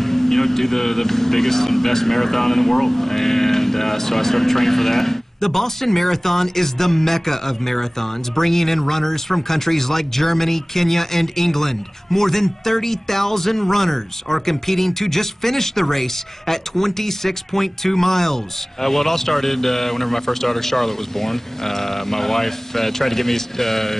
You know, do the, the biggest and best marathon in the world. And uh, so I started training for that. The Boston Marathon is the mecca of marathons, bringing in runners from countries like Germany, Kenya, and England. More than 30,000 runners are competing to just finish the race at 26.2 miles. Uh, well, it all started uh, whenever my first daughter, Charlotte, was born. Uh, my wife uh, tried to get me uh,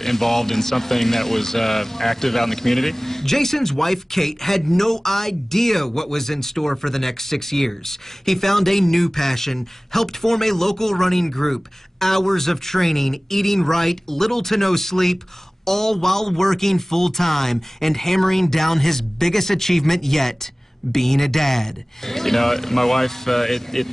involved in something that was uh, active out in the community. Jason's wife, Kate, had no idea what was in store for the next six years. He found a new passion, helped form a local running group, hours of training, eating right, little to no sleep, all while working full time and hammering down his biggest achievement yet being a dad. You know, my wife, uh, it, it,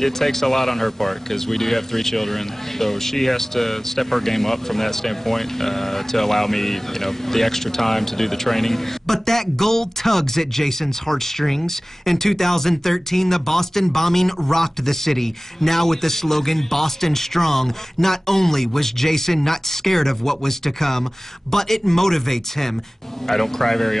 it takes a lot on her part because we do have three children. So she has to step her game up from that standpoint uh, to allow me, you know, the extra time to do the training. But that goal tugs at Jason's heartstrings. In 2013, the Boston bombing rocked the city. Now with the slogan Boston Strong, not only was Jason not scared of what was to come, but it motivates him. I don't cry very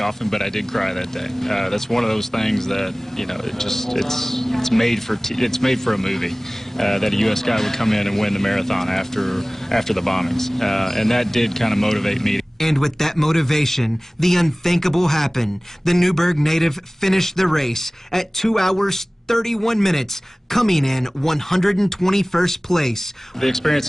often, but I did cry that day. Uh, that's one of those things that you know it just it's it's made for t- it's made for a movie uh, that a U.S. guy would come in and win the marathon after after the bombings, uh, and that did kind of motivate me. And with that motivation, the unthinkable happened. The Newburgh native finished the race at 2 hours 31 minutes, coming in 121st place. The experience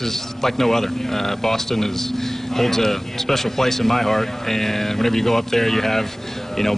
is like no other. Uh, Boston is holds a special place in my heart, and whenever you go up there, you have, you know,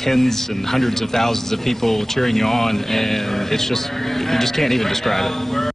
tens and hundreds of thousands of people cheering you on, and it's just you just can't even describe it.